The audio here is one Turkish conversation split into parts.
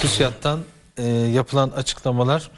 TÜSİAD'dan e, yapılan açıklamalar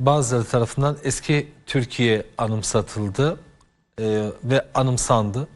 bazıları tarafından eski Türkiye anımsatıldı e, ve anımsandı.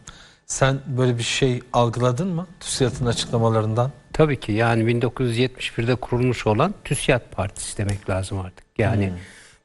Sen böyle bir şey algıladın mı TÜSİAD'ın açıklamalarından? Tabii ki yani 1971'de kurulmuş olan TÜSİAD Partisi demek lazım artık. Yani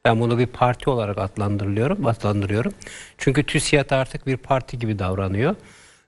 ben bunu bir parti olarak adlandırıyorum, adlandırıyorum. Çünkü TÜSİAD artık bir parti gibi davranıyor.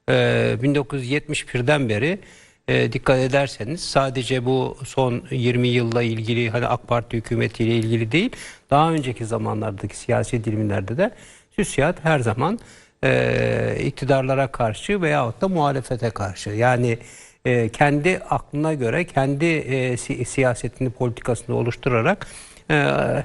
Ee, 1971'den beri e, dikkat ederseniz sadece bu son 20 yılla ilgili hani AK Parti hükümetiyle ilgili değil, daha önceki zamanlardaki siyasi dilimlerde de TÜSİAD her zaman e, iktidarlara karşı veyahut da muhalefete karşı yani e, kendi aklına göre kendi e, si- siyasetini politikasını oluşturarak e,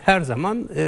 her zaman e,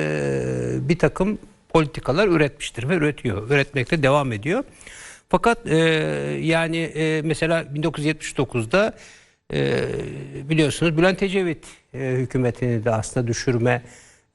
bir takım politikalar üretmiştir ve üretiyor. Üretmekte devam ediyor. Fakat e, yani e, mesela 1979'da e, biliyorsunuz Bülent Ecevit e, hükümetini de aslında düşürme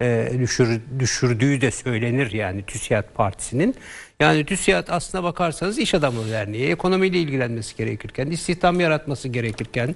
e, düşür, düşürdüğü de söylenir yani TÜSİAD Partisi'nin. Yani TÜSİAD aslına bakarsanız iş adamı derneği, ekonomiyle ilgilenmesi gerekirken, istihdam yaratması gerekirken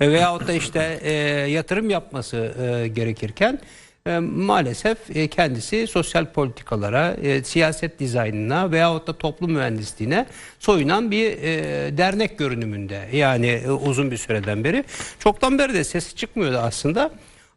e, veyahut da işte e, yatırım yapması e, gerekirken e, maalesef e, kendisi sosyal politikalara, e, siyaset dizaynına veyahut da toplum mühendisliğine soyunan bir e, dernek görünümünde. Yani e, uzun bir süreden beri. Çoktan beri de sesi çıkmıyordu aslında.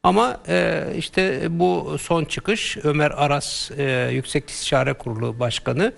Ama e, işte bu son çıkış Ömer Aras e, Yüksek İstişare Kurulu Başkanı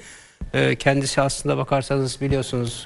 e, kendisi aslında bakarsanız biliyorsunuz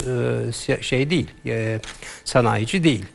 e, şey değil e, sanayici değil.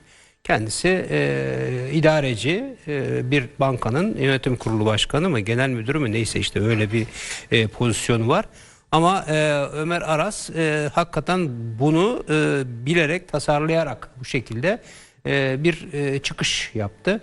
Kendisi e, idareci e, bir bankanın yönetim kurulu başkanı mı genel müdürü mü neyse işte öyle bir e, pozisyonu var. Ama e, Ömer Aras e, hakikaten bunu e, bilerek tasarlayarak bu şekilde e, bir e, çıkış yaptı.